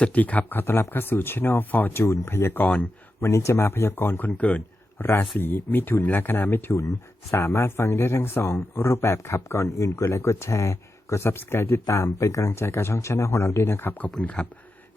สวัสดีครับ ขอต้อนรับเข้าสู่ช่อง Fortune พยากรณ์ วันนี้จะมาพยากรณ์คนเกิด ราศีมิถุนและคณะมิถุน สามารถฟังได้ทั้งสองรูปแบบครับ ก่อนอื่นกดไลค์กดแชร์ กด Subscribe ติดตาม เป็นกำลังใจกับช่องช่องของเราด้วยนะครับ ขอบคุณครับ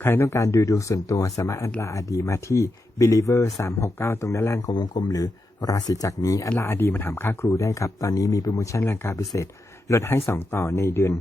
ใครต้องการดูดวงส่วนตัวสามารถอัดลาอดีมาที่ believer 369 ตรงด้านล่างของวงกลม หรือราศีจากนี้อัดลาอดีมาถามค่าครูได้ครับ ตอนนี้มีโปรโมชั่นราคาพิเศษ ลดให้ 2 ต่อในเดือน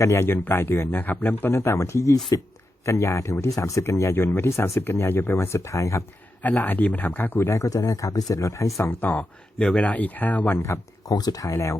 กันยายนปลายเดือนนะครับ เริ่มต้นตั้งแต่วันที่ 20 กันยาถึงวันที่ 30 กันยายน วันที่ 30 กันยายนเป็นวันสุดท้ายครับอัลลาอาดีมาถามค่าครูได้ก็จะได้ครับพิเศษลดให้ 2 ต่อ เหลือเวลาอีก 5 วันครับโค้งสุดท้ายแล้ว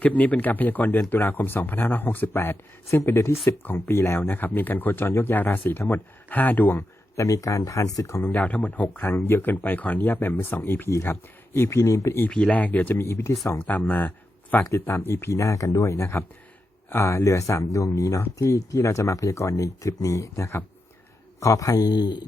คลิปนี้เป็นการพยากรณ์เดือนตุลาคม 2568 ซึ่งเป็นเดือนที่ 10 ของปีแล้วนะครับมีการโคจรยกยาราศีทั้งหมด 5 ดวง แต่มีการทานสิทธิ์ของดวงดาวทั้งหมด 6 ครั้งเยอะเกินไปขออนุญาตแบ่งเป็น2 EP ครับ EP นี้เป็น EP แรกเดี๋ยวจะมี EP ที่ 2 ตามมา ฝากติดตาม EP หน้ากันด้วยนะครับ เหลือ3ดวงนี้เนาะที่ที่เราจะมาพยากรณ์ในคลิปนี้นะครับ ขออภัย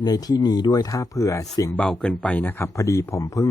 ในที่นี้ด้วยถ้าเผื่อเสียงเบาเกินไปนะครับ พอดีผมเพิ่ง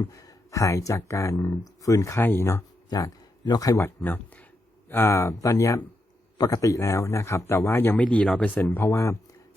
หายจากการฟื้นไข้เนาะจากโรคไข้หวัดเนาะอ่าตอนนี้ปกติแล้วนะครับ แต่ว่ายังไม่ดีร้อยเปอร์เซ็นเพราะว่า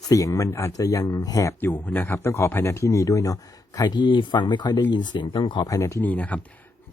เสียงมันอาจจะยังแหบอยู่นะครับ ต้องขออภัยในที่นี้ด้วยเนาะใครที่ฟังไม่ค่อยได้ยินเสียงต้องขออภัยในที่นี้นะครับ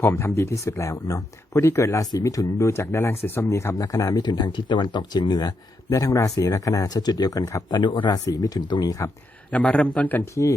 ผมทำดีที่สุดแล้วเนาะผู้ที่เกิดราศีมิถุนดูจากด้านล่างสีส้มนี้ครับลัคนามิถุนทางทิศตะวันตกเฉียงเหนือ ได้ทั้งราศีลัคนาชจุดเดียวกันครับตนุราศีมิถุนตรงนี้ครับเรามาเริ่มต้นกันที่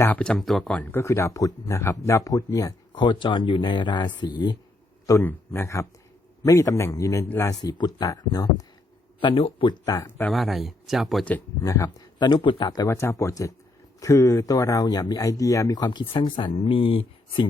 ดาวประจำตัวก่อนก็คือดาวพุธนะครับ ดาวพุธเนี่ยโคจรอยู่ในราศีตุลนะครับ ไม่มีตำแหน่งอยู่ในราศีปุตตะเนาะตนุปุตตะแปลว่าอะไรเจ้าโปรเจกต์นะครับตนุปุตตะแปลว่าเจ้าโปรเจกต์คือตัวเราเนี่ยมีไอเดียมีความคิดสร้างสรรค์มีสิ่ง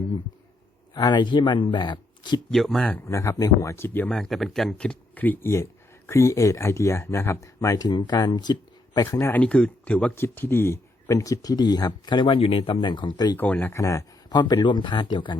อะไรที่มันแบบคิดเยอะมากนะครับ ในหัวคิดเยอะมาก แต่เป็นการคิด create create idea นะครับ หมายถึงการคิดไปข้างหน้า อันนี้คือถือว่าคิดที่ดี เป็นคิดที่ดีครับเขาเรียกว่าอยู่ในตำแหน่งของตรีโกณลัคนาเพราะมันเป็นร่วมธาตุเดียวกัน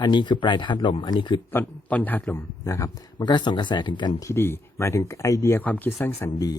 อันนี้คือปลายธาตุลม อันนี้คือต้นต้นธาตุลมนะครับ มันก็ส่งกระแสถึงกันที่ดี หมายถึงไอเดียความคิดสร้างสรรค์ดี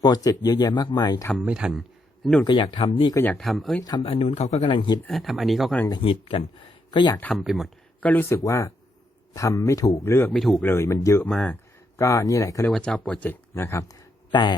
โปรเจกต์เยอะแยะมากมายทำไม่ทันนู่นก็อยากทำนี่ก็อยากทำเอ้ยทำอันนู้นเขาก็กำลังฮิตอะทำอันนี้ก็กำลังฮิตกัน ก็อยากทำไปหมด ก็รู้สึกว่าทำไม่ถูกเลือกไม่ถูกเลย มันเยอะมาก ก็นี่แหละเขาเรียกว่าเจ้าโปรเจกต์นะครับ แต่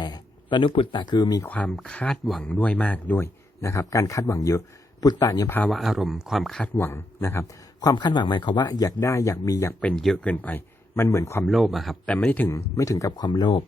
ตนุปุตตะคือมีความคาดหวังด้วยมากด้วยนะครับ การคาดหวังเยอะ ปุตตะเนี่ยภาวะอารมณ์ความคาดหวังนะครับ ความคาดหวังหมายความว่าอยากได้อยากมีอยากเป็นเยอะเกินไป มันเหมือนความโลภอะครับ แต่ไม่ได้ถึงไม่ถึงกับความโลภ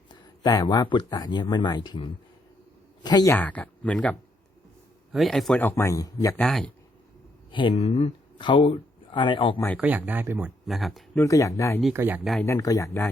แต่ว่าปุตตะเนี่ยมันหมายถึง แค่อยากอะเหมือนกับ เฮ้ยไอโฟนออกใหม่ อยากได้ เห็น เขาอะไรออกใหม่ก็อยากได้ไปหมดนะครับนู่นก็อยากได้นี่ก็อยากได้นั่นก็อยากได้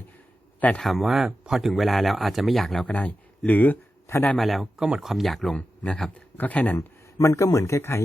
แต่ถามว่าพอถึงเวลาแล้วอาจจะไม่อยากแล้วก็ได้ หรือถ้าได้มาแล้วก็หมดความอยากลงนะครับ ก็แค่นั้นมันก็เหมือนคล้าย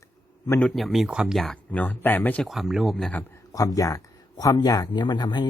ๆมนุษย์เนี่ยมีความอยากเนาะแต่ไม่ใช่ความโลภนะครับ ความอยากความอยากเนี่ยมันทำให้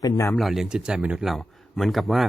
เป็นน้ำหล่อเลี้ยงจิตใจมนุษย์เรา เหมือนกับว่า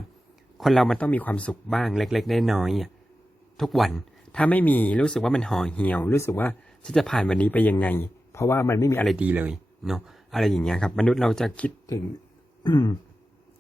คนเรามันต้องมีความสุขบ้างเล็กๆได้น้อยทุกวันถ้าไม่มีรู้สึกว่ามันห่อเหี่ยว รู้สึกว่าฉันจะผ่านวันนี้ไปยังไง ราะว่ามันไม่มีอะไรดีเลยเนาะอะไรอย่างเงี้ยครับ มนุษย์เราจะคิดถึง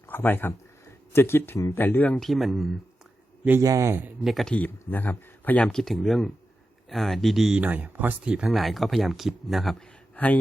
เข้าไปครับ จะคิดถึงแต่เรื่องที่มันแย่ๆนกาทีฟนะครับ พยายามคิดถึงเรื่องอดีๆ หน่อย positive ทั้งหลายก็พยายามคิดนะครับ ให้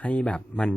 ให้แบบมัน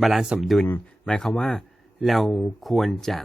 บาลานซ์สมดุล หมายความว่าเราควรจะ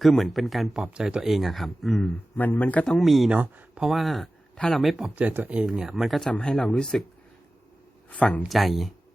คือเหมือนเป็นการปลอบใจตัวเองอะครับ อืม มันมันก็ต้องมีเนาะ เพราะว่าถ้าเราไม่ปลอบใจตัวเองเนี่ย มันก็ทำให้เรารู้สึก ฝังใจ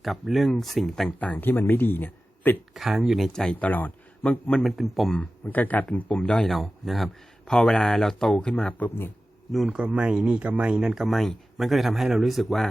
กับเรื่องสิ่งต่างๆ ที่มันไม่ดีเนี่ย ติดค้างอยู่ในใจตลอด มันมันมันเป็นปม มันก็กลายเป็นปมด้อยเรานะครับ พอเวลาเราโตขึ้นมาปุ๊บเนี่ยนู่นก็ไม่นี่ก็ไม่นั่นก็ไม่ มันก็เลยทำให้เรารู้สึกว่า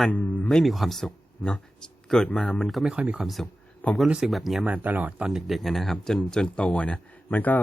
มันไม่มีความสุขเนาะเกิดมามันก็ไม่ค่อยมีความสุข ผมก็รู้สึกแบบนี้มาตลอดตอนเด็กๆนะครับ จนจนโตนะมันก็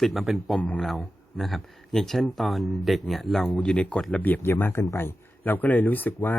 ติดมาเป็นปมของเรานะครับ อย่างเช่นตอนเด็กเนี่ยเราอยู่ในกฎระเบียบเยอะมากเกินไป เราก็เลยรู้สึกว่า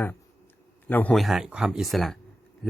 เราโหยหายความอิสระ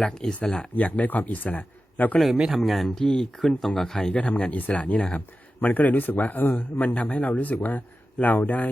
รักอิสระอยากได้ความอิสระ เราก็เลยไม่ทำงานที่ขึ้นตรงกับใครก็ทำงานอิสระนี่แหละครับ มันก็เลยรู้สึกว่า เออ มันทำให้เรารู้สึกว่าเราได้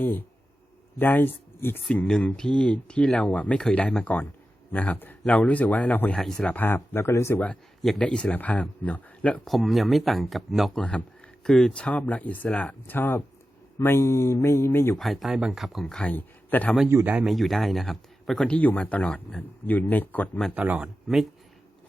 ได้อีกสิ่งหนึ่งที่ที่เราอะไม่เคยได้มาก่อนนะครับ เรารู้สึกว่าเราโหยหาอิสระภาพ แล้วก็รู้สึกว่าอยากได้อิสระภาพเนาะแล้วผมยังไม่ต่างกับนกนะครับ คือชอบรักอิสระชอบไม่ไม่ไม่อยู่ภายใต้บังคับของใคร แต่ถามว่าอยู่ได้ไหมอยู่ได้นะครับ เป็นคนที่อยู่มาตลอดนะอยู่ในกฎมาตลอด ไม่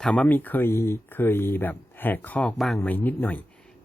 ถามว่ามีเคยเคยแบบแหกข้อกบ้างไหมนิดหน่อย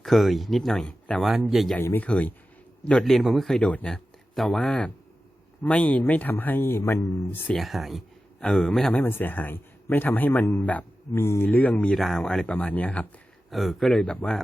เคยนิดหน่อย แต่ว่าใหญ่ ๆ ไม่เคย โดดเรียนผมก็เคยโดดนะ แต่ว่าไม่ไม่ทำให้มันเสียหาย เออ ไม่ทำให้มันเสียหาย ไม่ทำให้มันแบบมีเรื่องมีราวอะไรประมาณเนี้ยครับ เออ ก็เลยแบบว่า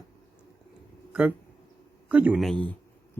ก็ก็อยู่ใน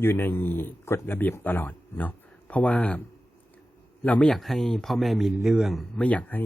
อยู่ในกฎระเบียบตลอดเนาะเพราะว่า เราไม่อยากให้พ่อแม่มีเรื่อง ไม่อยากให้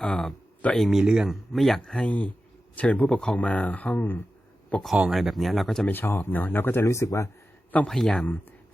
เอ่อตัวเองมีเรื่อง ไม่อยากให้เชิญผู้ปกครองมาห้องปกครองอะไรแบบนี้เราก็จะไม่ชอบเนาะเราก็จะรู้สึกว่าต้องพยายาม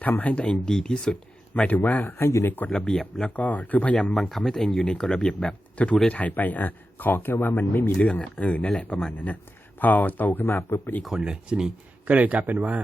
ทำให้ตัวเองดีที่สุด หมายถึงว่าให้อยู่ในกฎระเบียบ แล้วก็คือพยายามบังคับให้ตัวเองอยู่ในกฎระเบียบแบบทูๆได้ถ่ายไปอะขอแค่ว่ามันไม่มีเรื่องอะเออนั่นแหละประมาณนั้นนะพอโตขึ้นมาปุ๊บเป็นอีกคนเลยทีนี้ก็เลยกลายเป็นว่า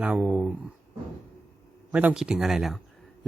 เราไม่ต้องคิดถึงอะไรแล้ว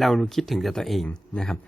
เราคิดถึงแต่ตัวเองนะครับ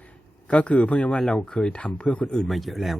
ก็คือพูดง่ายว่าเราเคยทำเพื่อคนอื่นมาเยอะแล้ว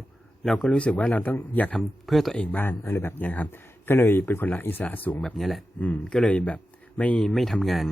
เราก็รู้สึกว่าเราต้องอยากทำเพื่อตัวเองบ้างอะไรแบบนี้ครับ ก็เลยเป็นคนรักอิสระสูงแบบนี้แหละ อืมก็เลยแบบไม่ไม่ทำงาน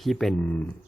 ที่เป็น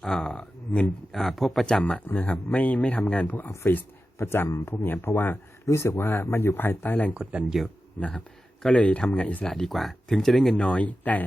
เอ่อเงินอาพวกประจำอะนะครับ ไม่ไม่ทำงานพวกออฟฟิศประจำพวกเนี้ยเพราะว่ารู้สึกว่ามันอยู่ภายใต้แรงกดดันเยอะนะครับ ก็เลยทำงานอิสระดีกว่า ถึงจะได้เงินน้อย แต่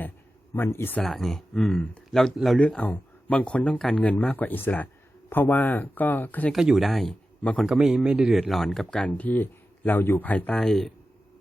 มันอิสระไงอืมเราเราเลือกเอา บางคนต้องการเงินมากกว่าอิสระ เพราะว่าก็ก็ฉันก็อยู่ได้ บางคนก็ไม่ไม่ได้เดือดร้อนกับการที่เราอยู่ภายใต้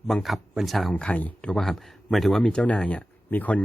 บังคับบัญชาของใครถูกป่ะครับหมายถึงว่ามีเจ้านายอะมีคน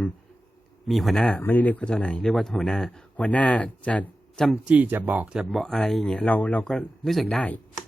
มีหัวหน้าไม่ได้เรียกว่าเจ้านายเรียกว่าหัวหน้า หัวหน้าจะจำจี้จะบอกจะบอกอะไรอย่างเงี้ยเราเราก็รู้สึกได้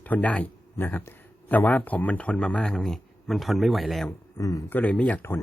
ทนได้นะครับ แต่ว่าผมมันทนมามากแล้วไงมันทนไม่ไหวแล้ว อืม ก็เลยไม่อยากทน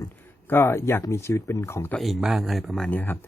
ก็อยากมีชีวิตเป็นของตัวเองบ้างอะไรประมาณนี้ครับ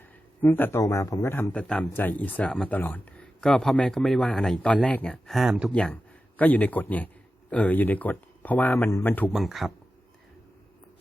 ตั้งแต่โตมาผมก็ทำแต่ตามใจอิสระมาตลอด ก็พ่อแม่ก็ไม่ได้ว่าอะไรตอนแรกเนี่ยห้ามทุกอย่าง ก็อยู่ในกฎเนี่ยเอออยู่ในกฎ เพราะว่ามันมันถูกบังคับ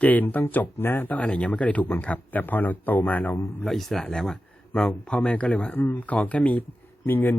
เกณฑ์ต้องจบนะต้องอะไรเงี้ยมันก็เลยถูกบังคับ แต่พอเราโตมาเราเราอิสระแล้วอะเราพ่อแม่ก็เลยว่า อืมขอแค่มีมีเงิน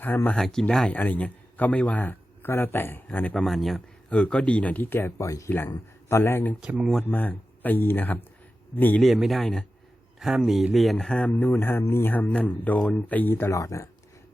ทำมาหากินได้อะไรเงี้ยก็ไม่ว่าก็แล้วแต่อะไรประมาณเนี้ยเออ ก็ดีหน่อยที่แกปล่อยทีหลัง ตอนแรกนั้นเข้มงวดมากตีนะครับ หนีเรียนไม่ได้นะ ห้ามหนีเรียนห้ามนู่นห้ามนี่ห้ามนั่น โดนตีตลอดอะ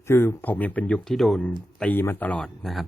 คือผมยังเป็นยุคที่โดนตีมาตลอดนะครับ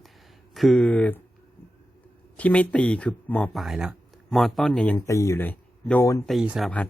คือที่ไม่ตีคือมปลายแล้วมต้นเนี่ยยังตีอยู่เลย โดนตีสารพัด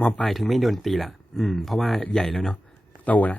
มปลายถึงไม่โดนตีละอืม เพราะว่าใหญ่แล้วเนาะโตละ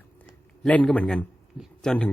เล่นก็เหมือนกัน จนถึง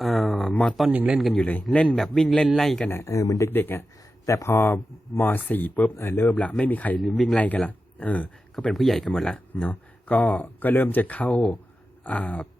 เอ่อมต้นยังเล่นกันอยู่เลย เล่นแบบวิ่งเล่นไล่กันอะเออเหมือนเด็กๆอะแต่พอมสี่ปุ๊บเออเริ่มละไม่มีใครวิ่งไล่กันละเออ ก็เป็นผู้ใหญ่กันหมดละเนาะก็ก็เริ่มจะเข้า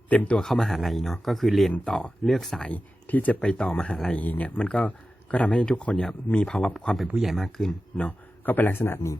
เต็มตัวเข้ามหาลัยเนาะก็คือเรียนต่อเลือกสายที่จะไปต่อมหาลัยอย่างเงี้ยมันก็ก็ทำให้ทุกคนเนี่ยมีภาวะความเป็นผู้ใหญ่มากขึ้นเนาะก็เป็นลักษณะนี้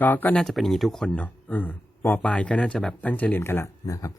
ก็ก็น่าจะเป็นอย่างนี้ทุกคนเนาะเออมปลายก็น่าจะแบบตั้งใจเรียนกันละนะครับ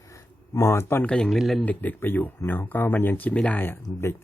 มต้นก็ยังเล่นเล่นเด็ก ๆ ไปอยู่เนาะก็มันยังคิดไม่ได้อะเด็ก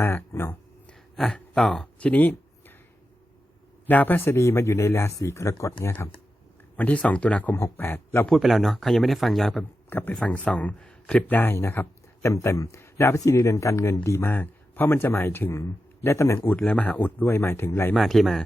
มากเนาะอะต่อทีนี้ ดาวพฤหัสบดีมาอยู่ในราศีกรกฎเนี่ยครับ วันที่ 2 ตุลาคม 68 เราพูดไปแล้วเนาะใครยังไม่ได้ฟังย้อนกลับไปฟังสองคลิปได้นะครับ เต็มๆดาวพฤหัสบดีเดือนการเงินดีมาก เพราะมันจะหมายถึงได้ตำแหน่งอุดและมหาอุดด้วยหมายถึงไหลมาเทมา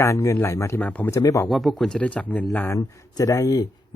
การเงินไหลมาเทมา ผมจะไม่บอกว่าพวกคุณจะได้จับเงินล้าน จะได้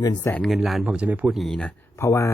เงินแสนเงินล้าน ผมจะไม่พูดอย่างนี้นะเพราะว่า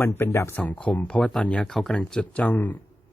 มันเป็นดาบสองคม เพราะว่าตอนนี้เขากำลังจดจ้อง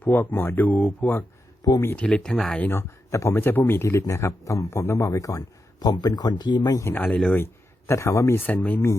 พวกหมอดูพวกผู้มีอิทธิฤทธิ์ทั้งหลายเนาะแต่ผมไม่ใช่ผู้มีอิทธิฤทธิ์นะครับผมผมต้องบอกไว้ก่อน ผมเป็นคนที่ไม่เห็นอะไรเลย แต่ถามว่ามีเซนไหมมี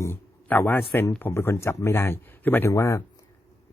แต่ว่าเซนผมเป็นคนจับไม่ได้ คือหมายถึงว่า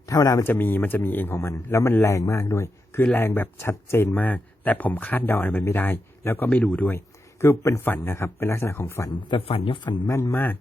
ถ้าเวลามันจะมีมันจะมีเองของมัน แล้วมันแรงมากด้วย คือแรงแบบชัดเจนมาก แต่ผมคาดเดาอะไรมันไม่ได้ แล้วก็ไม่รู้ด้วย คือเป็นฝันนะครับ เป็นลักษณะของฝัน แต่ฝันเนี่ยฝันแม่นมาก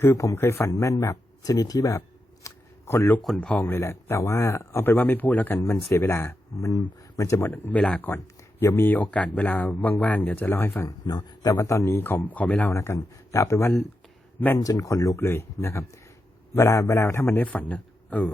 คือผมเคยฝันแม่นแบบชนิดที่แบบขนลุกขนพองเลยแหละ แต่ว่าเอาเป็นว่าไม่พูดแล้วกัน มันเสียเวลา มัน มันจะหมดเวลาก่อน เดี๋ยวมีโอกาสเวลาว่างๆ เดี๋ยวจะเล่าให้ฟังเนาะ แต่ว่าตอนนี้ขอ ขอไม่เล่าแล้วกัน แต่เอาเป็นว่า แม่นจนขนลุกเลยนะครับ เวลาเวลาถ้ามันได้ฝันนะเออ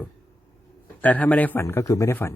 แต่ถ้าไม่ได้ฝันก็คือไม่ได้ฝัน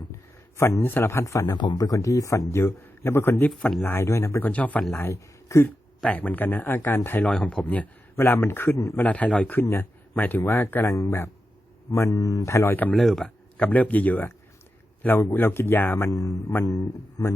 ฝันสารพัดฝันนะผมเป็นคนที่ฝันเยอะ แล้วเป็นคนที่ฝันร้ายด้วยนะเป็นคนชอบฝันร้าย คือแปลกเหมือนกันนะ อาการไทรอยของผมเนี่ย เวลามันขึ้น เวลาไทรอยขึ้นนะหมายถึงว่ากำลังแบบมันไทรอยด์กำเริบอะกำเริบเยอะๆอะเราเรากินยามันมันมัน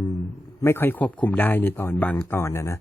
ไม่ค่อยควบคุมได้ในตอนบางตอนนะนะ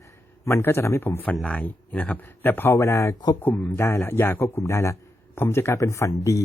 มันก็จะทำให้ผมฝันร้ายนะครับ แต่พอเวลาควบคุมได้ละยาควบคุมได้ละผมจะกลายเป็นฝันดี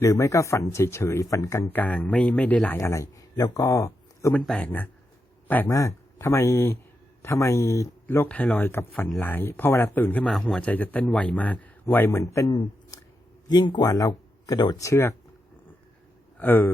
หรือไม่ก็ฝันเฉยๆฝันกลางๆ ไม่ไม่ได้หลายอะไร แล้วก็เออมันแปลกนะ แปลกมากทำไมทำไมโรคไทรอยกับฝันร้ายพอเวลาตื่นขึ้นมาหัวใจจะเต้นไวมาก ไวเหมือนเต้น ยิ่งกว่าเรากระโดดเชือก เออ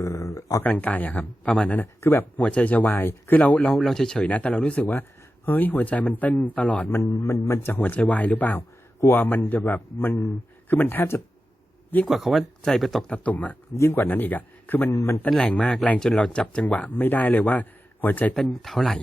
ออกกำลังกายอะครับ ประมาณนั้นนะคือแบบหัวใจจะวาย คือเราเราเราเฉยๆนะ แต่เรารู้สึกว่า เฮ้ยหัวใจมันเต้นตลอดมันมันมันจะหัวใจวายหรือเปล่า กลัวมันจะแบบมันคือมันแทบจะยิ่งกว่าเขาว่าใจไปตกตะตุ่มอะยิ่งกว่านั้นอีกอะคือมันมันเต้นแรงมากแรงจนเราจับจังหวะไม่ได้เลยว่า หัวใจเต้นเท่าไหร่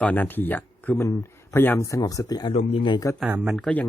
ต่อนาทีอะคือมันพยายามสงบสติอารมณ์ยังไงก็ตามมันก็ยัง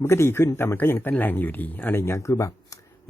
มันก็ดีขึ้นแต่มันก็ยังเต้นแรงอยู่ดี อะไรเงี้ยคือแบบ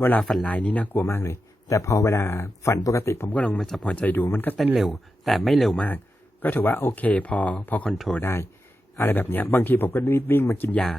เวลาฝันร้ายนี่น่ากลัวมากเลย แต่พอเวลาฝันปกติ ผมก็ลองมาจับหัวใจดู มันก็เต้นเร็ว แต่ไม่เร็วมาก ก็ถือว่าโอเค พอพอคอนโทรลได้ อะไรแบบเนี้ย บางทีผมก็รีบวิ่งมากินยา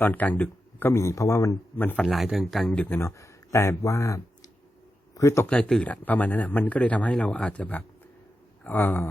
ตอนกลางดึกก็มี เพราะว่ามันมันฝันร้ายตอนกลางดึกนะเนาะแต่ว่าคือตกใจตื่นอะประมาณนั้นอะมันก็เลยทำให้เราอาจจะแบบเอ่อ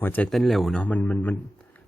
หัวใจเต้นเร็วเนาะมันมันมัน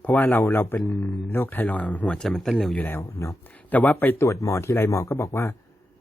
เพราะว่าเราเราเป็นโรคไทรอยหัวใจมันเต้นเร็วอยู่แล้วเนาะแต่ว่าไปตรวจหมอทีไรหมอก็บอกว่า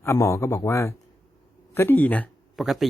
อะหมอก็บอกว่า ก็ดีนะ ปกติ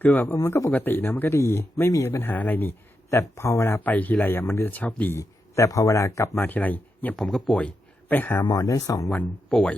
คือแบบมันก็ปกตินะมันก็ดี ไม่มีปัญหาอะไรนี่ แต่พอเวลาไปทีไรอะมันก็จะชอบดี แต่พอเวลากลับมาทีไรเนี่ยผมก็ป่วย ไปหาหมอได้สองวันป่วย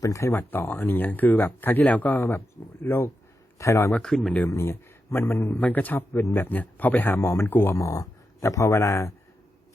เป็นไข้หวัดต่ออันนี้คือแบบครั้งที่แล้วก็แบบโรคไทรอยด์ก็ขึ้นเหมือนเดิมเนี่ยมันมันมันก็ชอบเป็นแบบเนี้ยพอไปหาหมอมันกลัวหมอ แต่พอเวลา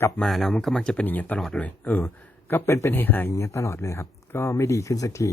กลับมาแล้วมันก็มักจะเป็นอย่างเงี้ยตลอดเลย เออ ก็เป็นเป็นหายหายอย่างเงี้ยตลอดเลยครับ ก็ไม่ดีขึ้นสักที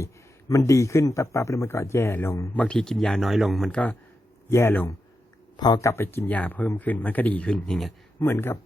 มันดีขึ้นแป๊บๆแล้วมันก็แย่ลง บางทีกินยาน้อยลง มันก็แย่ลง พอกลับไปกินยาเพิ่มขึ้น มันก็ดีขึ้นอย่างเงี้ย เหมือนกับ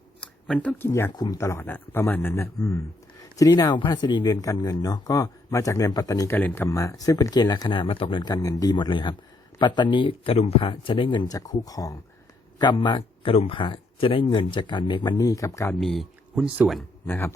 มันต้องกินยาคุมตลอดอะประมาณนั้นนะอืม ทีนี้ดาวพระราชดีเรือนการเงินเนาะก็มาจากเรือนปัตตานีกับเรือนกัมมะ ซึ่งเป็นเกณฑ์ลัคนามาตกเรือนการเงินดีหมดเลยครับ ปัตตานีกระดุมพระจะได้เงินจากคู่ครองกัมมะกระดุมพระจะได้เงินจากการเมคมันนี่กับการมีหุ้นส่วนนะครับ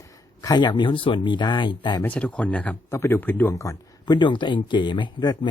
ใครอยากมีหุ้นส่วนมีได้ แต่ไม่ใช่ทุกคนนะครับ ต้องไปดูพื้นดวงก่อน พื้นดวงตัวเองเก๋ไหมเลิศไหม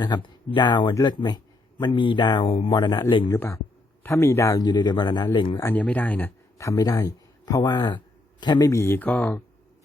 นะครับ ดาวเลิศไหม มันมีดาวมรณะเล็งหรือเปล่า ถ้ามีดาวอยู่ในเดือนมรณะเล็ง อันนี้ไม่ได้นะทำไม่ได้ เพราะว่าแค่ไม่มีก็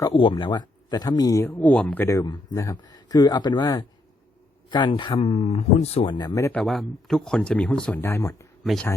ก็อ่วมแล้วอะแต่ถ้ามีอ่วมกว่าเดิมนะครับ คือเอาเป็นว่าการทำหุ้นส่วนเนี่ยไม่ได้แปลว่าทุกคนจะมีหุ้นส่วนได้หมด ไม่ใช่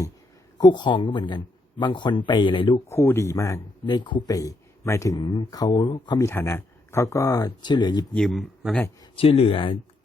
คู่ครองก็เหมือนกัน บางคนเปย์อะไรลูกคู่ดีมากได้คู่เปย์หมายถึงเขาเขามีฐานะเขาก็ช่วยเหลือหยิบยืมไม่ใช่ช่วยเหลือ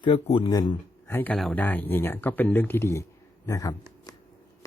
เกื้อกูลเงิน ให้กับเราได้อย่างเงี้ยก็เป็นเรื่องที่ดีนะครับ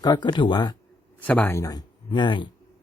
ก็ก็ถือว่าสบายหน่อย ง่าย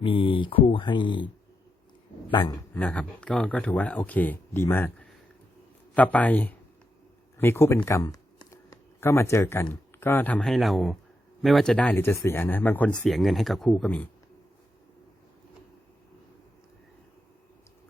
มีคู่ให้ตังนะครับ ก็ก็ถือว่าโอเค ดีมาก ต่อไปมีคู่เป็นกรรม ก็มาเจอกัน ก็ทำให้เราไม่ว่าจะได้หรือจะเสียนะ บางคนเสียเงินให้กับคู่ก็มี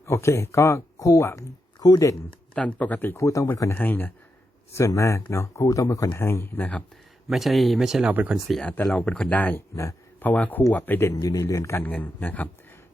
โอเค ก็คู่อะ คู่เด่นตามปกติคู่ต้องเป็นคนให้นะ ส่วนมากเนาะคู่ต้องเป็นคนให้นะครับ ไม่ใช่ไม่ใช่เราเป็นคนเสียแต่เราเป็นคนได้นะเพราะว่าคู่ไปเด่นอยู่ในเรือนการเงินนะครับ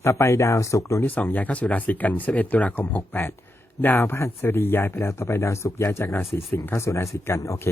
ต่อไปดาวศุกร์ดวงที่สองย้ายเข้าสู่ราศีกัน 11 ตุลาคม 68 ดาวพฤหัสบดีย้ายไปแล้วต่อไปดาวศุกร์ย้ายจากราศีสิงห์เข้าสู่ราศีกันโอเค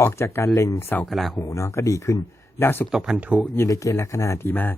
ออกจากการเล็งเสากราหูเนาะก็ดีขึ้น ดาวศุกร์ตกพันธุอยู่ในเกณฑ์ลัคนาดีมาก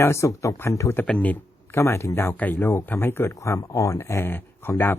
ดาวศุกร์ตกพันธุแต่เป็นนิดก็หมายถึงดาวไก่โลกทำให้เกิดความอ่อนแอของดาว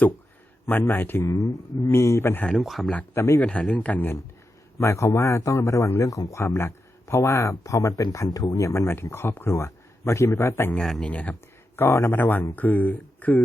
ศุกร์ มันหมายถึงมีปัญหาเรื่องความรัก แต่ไม่มีปัญหาเรื่องการเงิน หมายความว่าต้องระมัดระวังเรื่องของความรัก เพราะว่าพอมันเป็นพันธุเนี่ยมันหมายถึงครอบครัว บางทีมันก็แต่งงานอย่างเงี้ยครับ ก็ระมัดระวังคือคือ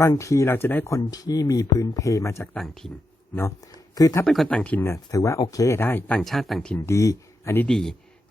บางทีเราจะได้คนที่มีพื้นเพมาจากต่างถิ่นเนาะคือถ้าเป็นคนต่างถิ่นเนี่ยถือว่าโอเคได้ต่างชาติต่างถิ่นดี อันนี้ดี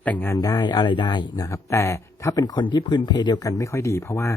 แต่งงานได้อะไรได้นะครับ แต่ถ้าเป็นคนที่พื้นเพเดียวกันไม่ค่อยดี เพราะว่า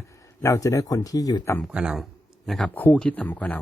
เราจะได้คนที่อยู่ต่ำกว่าเรา นะครับ คู่ที่ต่ำกว่าเรา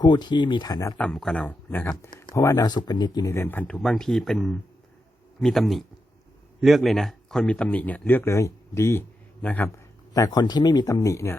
คู่ที่มีฐานะต่ำกว่าเรานะครับ เพราะว่าดาวศุกร์เป็นนิดอยู่ในเรือนพันธุบางทีเป็นมีตำหนิ เลือกเลยนะ คนมีตำหนิเนี่ยเลือกเลยดีนะครับ แต่คนที่ไม่มีตำหนิเนี่ย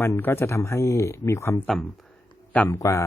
มันก็จะทำให้มีความต่ำต่ำกว่า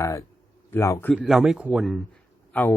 เราคือเราไม่ควรเอา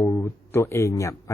ตัวเองเนี่ยไป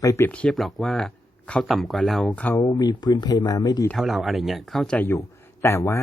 ไปเปรียบเทียบหรอกว่าเขาต่ำกว่าเราเขามีพื้นเพมาไม่ดีเท่าเราอะไรเงี้ยเข้าใจอยู่ แต่ว่า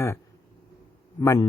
มัน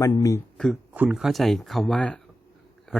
มันมีคือคุณเข้าใจคำว่า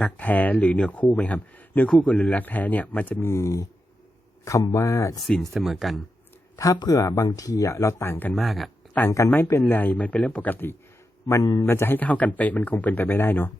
รักแท้หรือเนื้อคู่ไหมครับ เนื้อคู่กับหรือรักแท้เนี่ยมันจะมีคำว่าสินเสมอกัน ถ้าเผื่อบางทีอะเราต่างกันมากอะ ต่างกันไม่เป็นไรมันเป็นเรื่องปกติ มันมันจะให้เท่ากันเปะมันคงเป็นไปไม่ได้เนาะ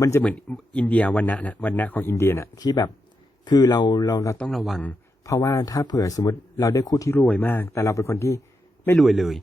มันจะเหมือนอินเดียวันนะนะวันนะของอินเดียน่ะที่แบบ คือเราเราเราต้องระวัง เพราะว่าถ้าเผื่อสมมติเราได้คู่ที่รวยมาก แต่เราเป็นคนที่ไม่รวยเลย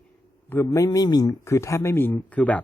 คือไม่ไม่มีคือแทบไม่มีคือแบบ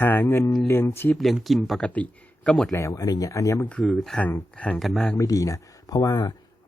หาเงินเลี้ยงชีพเลี้ยงกินปกติ ก็หมดแล้วอะไรเงี้ย อันนี้มันคือห่างห่างกันมากไม่ดีนะเพราะว่า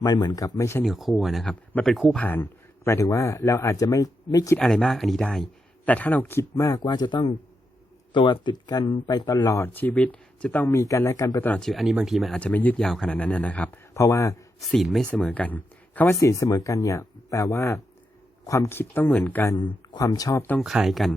มันเหมือนกับไม่ใช่เนื้อคู่นะครับ มันเป็นคู่ผ่านหมายถึงว่าเราอาจจะไม่ไม่คิดอะไรมากอันนี้ได้ แต่ถ้าเราคิดมากว่าจะต้องตัวติดกันไปตลอดชีวิต จะต้องมีกันและกันไปตลอดชีวิตอันนี้บางทีมันอาจจะไม่ยืดยาวขนาดนั้นนะครับ เพราะว่าศีลไม่เสมอกันคำว่าศีลเสมอกันเนี่ย แปลว่า ความคิดต้องเหมือนกัน ความชอบต้องคล้ายกัน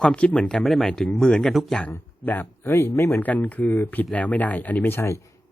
ความคิดเหมือนกันไม่ได้หมายถึงเหมือนกันทุกอย่าง แบบเอ้ย ไม่เหมือนกันคือผิดแล้วไม่ได้ อันนี้ไม่ใช่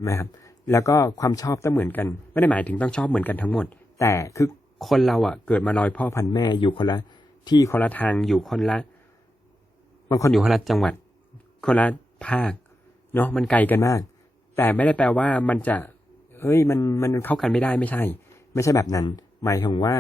นะครับ แล้วก็ความชอบต้องเหมือนกัน ไม่ได้หมายถึงต้องชอบเหมือนกันทั้งหมด แต่คือคนเราอะ เกิดมาลอยพ่อพันแม่อยู่คนละ ที่คนละทางอยู่คนละบางคนอยู่คนละจังหวัด คนละภาคเนาะมันไกลกันมาก แต่ไม่ได้แปลว่ามันจะเอ้ยมันมันเข้ากันไม่ได้ไม่ใช่ ไม่ใช่แบบนั้น หมายถึงว่า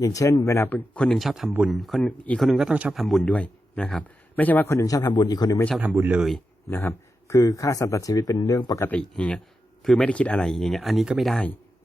อย่างเช่น เวลาคนหนึ่งชอบทำบุญคนอีกคนหนึงก็ต้องชอบทำบุญด้วยนะครับ ไม่ใช่ว่าคนหนึ่งชอบทำบุญอีกคนหนึ่งไม่ชอบทำบุญเลยนะครับ คือค่าสัมตัดชีวิตเป็นเรื่องปกติอย่างเงี้ยคือไม่ได้คิดอะไรอย่างเงี้ยอันนี้ก็ไม่ได้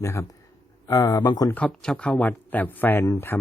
นะครับเอ่อบางคนชอบชอบเข้าวัด แต่แฟนท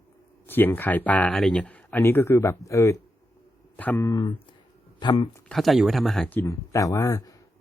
ำเขียงขายปลาอะไรเงี้ยอันนี้ก็คือแบบเออทำทำเข้าใจอยู่ว่าทำมาหากิน แต่ว่า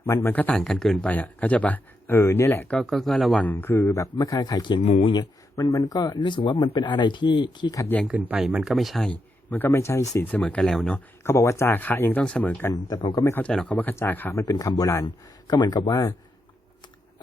มันมันก็ต่างกันเกินไปอะเข้าใจปะเออเนี่ยแหละก็ก็ก็ระวังคือแบบเมื่อค้าขายเขียงหมูอย่างเงี้ย มันมันก็รู้สึกว่ามันเป็นอะไรที่ที่ขัดแย้งเกินไป มันก็ไม่ใช่ มันก็ไม่ใช่สินเสมอกันแล้วเนาะเขาบอกว่าจาคะยังต้องเสมอกัน แต่ผมก็ไม่เข้าใจหรอกคำว่าจาคะมันเป็นคำโบราณ ก็เหมือนกับว่า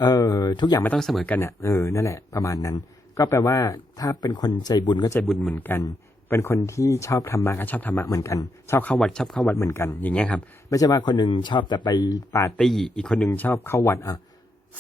เออทุกอย่างไม่ต้องเสมอกันอะเออนั่นแหละประมาณนั้น ก็แปลว่าถ้าเป็นคนใจบุญก็ใจบุญเหมือนกันเป็นคนที่ชอบธรรมะก็ชอบธรรมะเหมือนกัน ชอบเข้าวัดชอบเข้าวัดเหมือนกัน อย่างเงี้ยครับ ไม่ใช่ว่าคนหนึ่งชอบแต่ไปปาร์ตี้ อีกคนหนึ่งชอบเข้าวัดอะ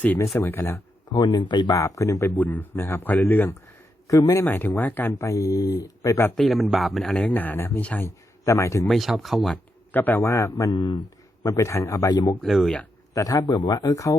ศีไม่เสมอกันแล้ว คนหนึ่งไปบาปคนหนึ่งไปบุญนะครับคนละเรื่อง คือไม่ได้หมายถึงว่าการไปไปปาร์ตี้แล้วมันบาปมันอะไรนักหนานะ ไม่ใช่ แต่หมายถึงไม่ชอบเข้าวัด ก็แปลว่ามันมันไปทางอบายมุกเลยอะ แต่ถ้าเบื่อแบบว่า เออเข้า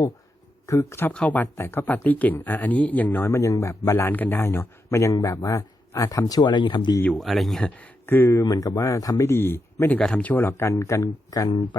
คือชอบเข้าวัดแต่ก็ปาร์ตี้เก่งอะอันนี้อย่างน้อยมันยังแบบบาลานซ์กันได้เนาะมันยังแบบว่าอะทำชั่วแล้วยังทำดีอยู่อะไรเงี้ย คือเหมือนกับว่าทำไม่ดี ไม่ถึงกับทำชั่วหรอกการการการไป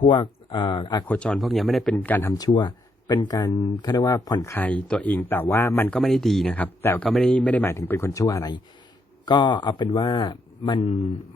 พวกเอ่ออาโคจรพวกเนี้ยไม่ได้เป็นการทำชั่ว เป็นการเขาเรียกว่าผ่อนคลายตัวเอง แต่ว่ามันก็ไม่ได้ดีนะครับ แต่ก็ไม่ได้ไม่ได้หมายถึงเป็นคนชั่วอะไร ก็เอาเป็นว่ามัน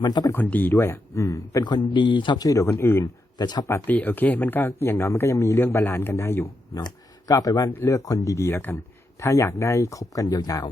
มันต้องเป็นคนดีด้วยอะอืม เป็นคนดีชอบช่วยเหลือคนอื่น แต่ชอบปาร์ตี้โอเค มันก็อย่างน้อยมันก็ยังมีเรื่องบาลานซ์กันได้อยู่เนาะก็เอาเป็นว่าเลือกคนดีๆแล้วกัน ถ้าอยากได้คบกันยาว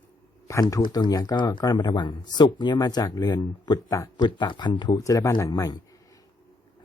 ๆ พันธุตรงเนี้ยก็ก็ระมัดระวัง สุขเนี้ยมาจากเรือนปุตตะปุตตะพันธุจะได้บ้านหลังใหม่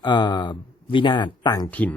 เอ่อวินาศต่างถิ่น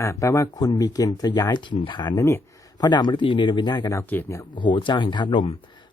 อ่าแปลว่าคุณมีเกณฑ์จะย้ายถิ่นฐานนะเนี่ย เพราะดาวมฤตยูในเรือนวินาศกับดาวเกตเนี่ยโอ้โหเจ้าแห่งธาตุลม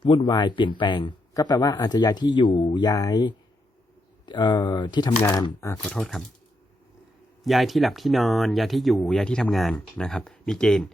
วุ่นวายเปลี่ยนแปลง ก็แปลว่าอาจจะย้ายที่อยู่ย้ายเอ่อที่ทำงานอ่าขอโทษครับย้ายที่หลับที่นอนย้ายที่อยู่ย้ายที่ทำงานนะครับ มีเกณฑ์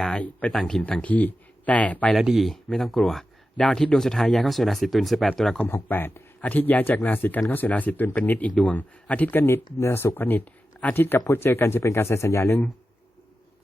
ย้ายไปต่างถิ่นต่างที่ แต่ไปแล้วดีไม่ต้องกลัว ดาวอาทิตย์ดวงสุดท้ายย้ายเข้าสู่ราศีตุล18ตุลาคม68อาทิตย์ย้ายจากราศีกันเข้าสู่ราศีตุลเป็นนิดอีกดวง อาทิตย์ก็นิดเนื้อสุกร์ก็นิด อาทิตย์กับพุธเจอกันจะเป็นการเซ็นสัญญาเรื่อง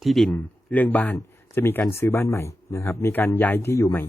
ที่ดินเรื่องบ้านจะมีการซื้อบ้านใหม่นะครับ มีการย้ายที่อยู่ใหม่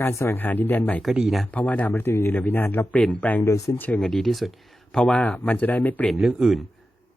การแสวงหาดินแดนใหม่ก็ดีนะ เพราะว่าดาวมฤตยูในเรือนวินาศเราเปลี่ยนแปลงโดยสิ้นเชิงอะดีที่สุด เพราะว่ามันจะได้ไม่เปลี่ยนเรื่องอื่น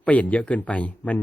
เปลี่ยนเยอะเกินไป มัน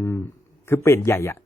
คือเปลี่ยนใหญ่อะ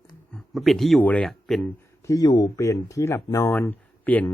มันเปลี่ยนที่อยู่เลยอะเปลี่ยนที่อยู่เปลี่ยนที่หลับนอน เปลี่ยน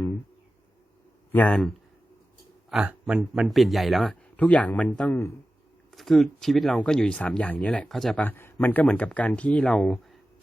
งาน อะมันมันเปลี่ยนใหญ่แล้วอะทุกอย่างมันต้อง คือชีวิตเราก็อยู่สามอย่างนี้แหละ เข้าใจปะมันก็เหมือนกับการที่เรา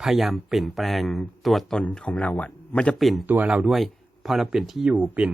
พยายามเปลี่ยนแปลงตัวตนของเราอะมันจะเปลี่ยนตัวเราด้วย พอเราเปลี่ยนที่อยู่เปลี่ยน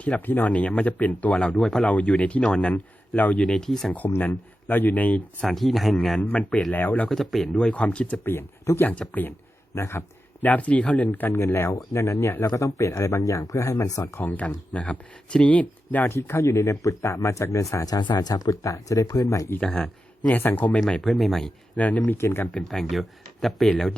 ที่หลับที่นอนอย่างเงี้ย มันจะเปลี่ยนตัวเราด้วย เพราะเราอยู่ในที่นอนนั้น เราอยู่ในที่สังคมนั้น เราอยู่ในสถานที่แห่งนั้น มันเปลี่ยนแล้ว เราก็จะเปลี่ยนด้วยความคิดจะเปลี่ยน ทุกอย่างจะเปลี่ยนนะครับ ดาวพฤหัสบดีเข้าเรือนการเงินแล้ว ดังนั้นเนี่ยเราก็ต้องเปลี่ยนอะไรบางอย่างเพื่อให้มันสอดคล้องกันนะครับ ทีนี้ดาวอาทิตย์เข้าอยู่ในเรือนปุตตะมาจากเดือนสาชาสาชาปุตตะจะได้เพื่อนใหม่อีกต่างหากเนี่ยสังคมใหม่ๆเพื่อนใหม่ๆแล้วนั้นมีเกณฑ์การเปลี่ยนแปลงเยอะแต่เปลี่ยนแล้ว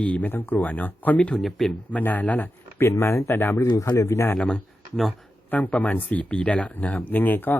ดีไม่ต้องกลัวเนาะคนมิถุนเนี่ยเปลี่ยนมานานแล้วล่ะเปลี่ยนมาตั้งแต่ดาวฤตยูเข้าเรือนวินาศแล้วมั้งเนาะตั้งประมาณ 4 ปีได้แล้วนะครับยังไงก็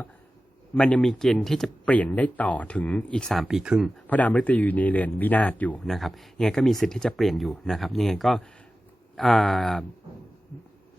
มันยังมีเกณฑ์ที่จะเปลี่ยนได้ต่อถึงอีก 3 ปีครึ่งเพราะดาวมฤตยูอยู่ในเรือนวินาศอยู่นะครับยังไงก็มีสิทธิ์ที่จะเปลี่ยนอยู่นะครับยังไงก็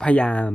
พยายาม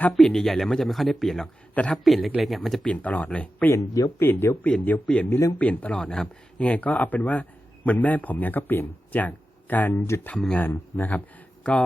ถ้าเปลี่ยนใหญ่ๆแล้วมันจะไม่ค่อยได้เปลี่ยนหรอกแต่ถ้าเปลี่ยนเล็กๆเนี่ยมันจะเปลี่ยนตลอดเลยเปลี่ยนเดี๋ยวเปลี่ยนเดี๋ยวเปลี่ยนเดี๋ยวเปลี่ยนมีเรื่องเปลี่ยนตลอดนะครับ ยังไงก็เอาเป็นว่าเหมือนแม่ผมเนี่ยก็เปลี่ยนจากการหยุดทำงานนะครับ ก็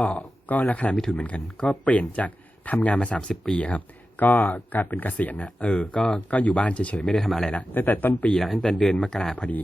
ก็ลัคนามิถุนเหมือนกัน ก็เปลี่ยนจากทำงานมา 30 ปีครับก็กลายเป็นเกษียณนะเออก็ก็อยู่บ้านเฉยๆไม่ได้ทำอะไรละตั้งแต่ต้นปีแล้วตั้งแต่เดือนมกราพอดี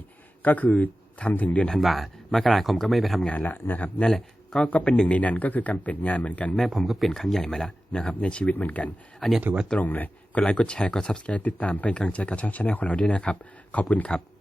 ก็คือทำถึงเดือนธันวามกราคมก็ไม่ไปทำงานละนะครับนั่นแหละ ก็ก็เป็นหนึ่งในนั้นก็คือการเปลี่ยนงานเหมือนกันแม่ผมก็เปลี่ยนครั้งใหญ่มาแล้วนะครับในชีวิตเหมือนกัน อันนี้ถือว่าตรงเลย กดไลค์กดแชร์กด subscribe ติดตามเป็นกำลังใจกับช่องชาแนลของเราด้วยนะครับ ขอบคุณครับ